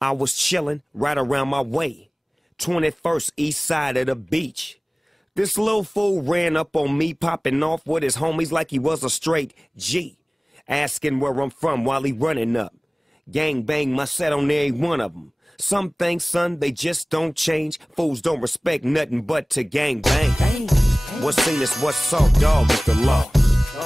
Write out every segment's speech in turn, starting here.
I was chillin' right around my way. 21st east side of the beach. This little fool ran up on me, popping off with his homies like he was a straight G. Asking where I'm from while he running up. Gang bang my set on every one of them. Some things, son, they just don't change. Fools don't respect nothing but to gang bang. What's seen is what's saw, dog is the law.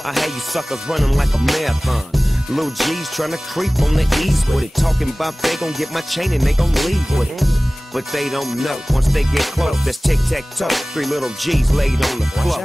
I had you suckers running like a marathon. Lil G's trying to creep on the ease with it. Talking about they gon' get my chain and they gon' leave with it. But they don't know. Once they get close, there's tic tac toe. Three little G's laid on the floor.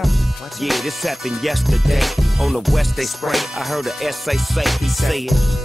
Yeah, this happened yesterday. On the west they spray. I heard a SA say he said.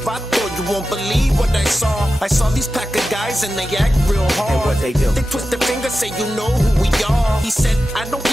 I thought you won't believe what I saw. I saw these pack of guys and they act real hard. And what they do? They twist their fingers, say you know who we are. He said, I don't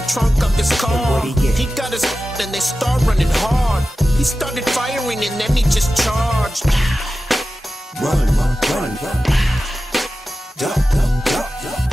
the trunk of his car. he? Got his and they start running hard. He started firing and then he just charged. Run, run, run, run. Duck, duck, duck.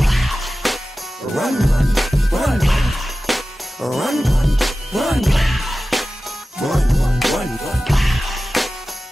Run, run, run, run. Run, run, run, run. Run, run, run, run.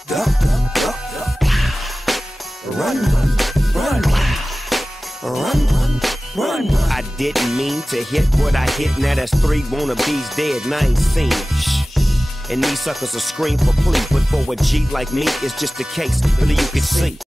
Duck, duck, duck. Run, run, run, run. Run, run, run. I didn't mean to hit what I hit. Now that's three wannabes dead and I ain't seen. Shh. And these suckers are scream for plea. But for a G like me, it's just a case. Really, you can see.